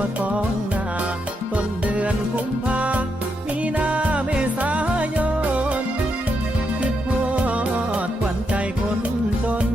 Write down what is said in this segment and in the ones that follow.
วท้องนาต้นเดือนกุมภามีนาเมษายนคือทอดขวัญใจคนจน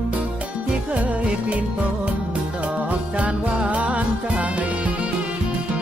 ที่เคยปีนต้นดอกจานหวานใจ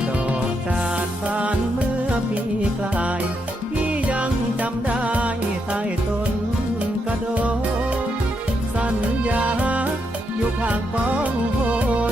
ดอกจานบานเมื่อปีกลาย พี่ยังจำได้ใต้ต้นกระโดนสัญญาอยู่ข้างป้องโค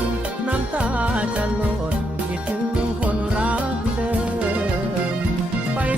นน้ำตาจะหล่น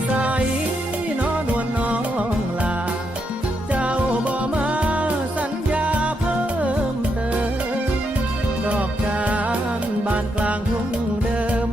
ใส่นอนวลน้องลา เจ้าบ่มาสัญญาเพิ่มเติมดอกจานบานกลางทุ่งเดิม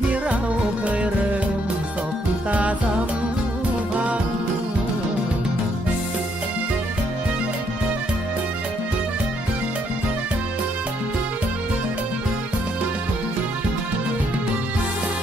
ที่เราเคยเริ่มสบตาสัมพันธ์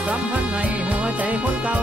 รำพันให้หัวใจคนเก่า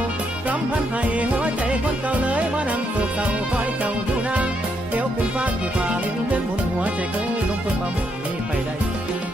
รำพันให้หัวใจคนเก่าเลยมานั่งโศกเศร้าคอยเจ้าอยู่นางเดี๋ยวเป็นฟ้าที่ฟ้าเลี้เล่นหมุนหัวใจเคยลงทุนมาหมุนนี้ไปได้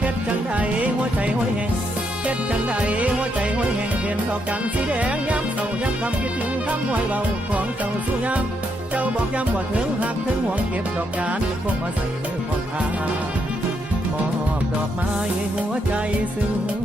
เฮ็ดจังใดหัวใจห้อยแหงเฮ็ดจังใดหัวใจห้อยแหงเห็นดอกจันทร์สีแดงย้ำเศร้าย้ำคำคิดถึงคำห้อยเบาของเจ้าสู่ยามเจ้าบอกย้ำว่าถึงหักถึงห่วงเก็บดอกจานเก็บพวกมาใส่มือของทามอบดอกไม้ให้หัวใจซึ่ง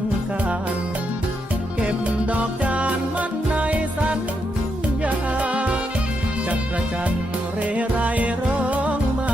เรไรร้องมา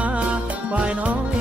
ฝ่ายน้อง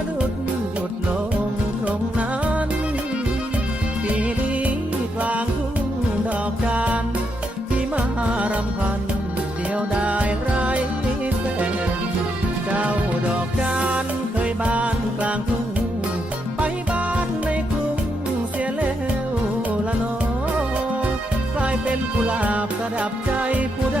กุหลาบประดับใจผู้ใด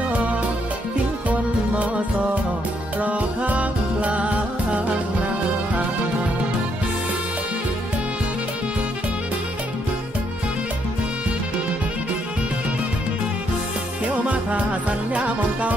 นอทิ้งคนมอสอรอข้างกลางนาเที่ยวมาท่าสัญญามองเก่า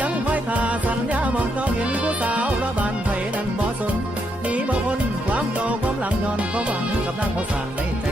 ยังคอยท่าสัญญามองเก่าเห็นผู้สาวระบานไผนั้นบ่สนหนีบ่พ้นความเก่าความหลังย้อนเขาหวังกับนางเขาสางใน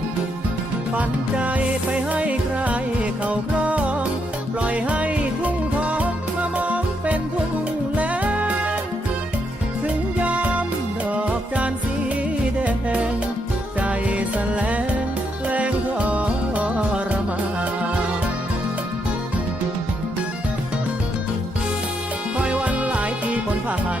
ผลผ่าน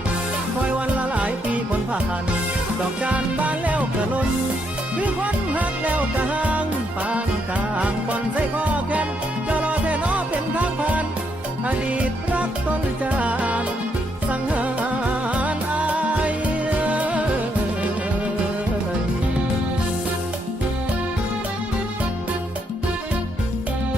คอยวันละหลายปีผลผ่าน ดอกจานบานแล้วกระลนคือควันหักแล้วกระหาง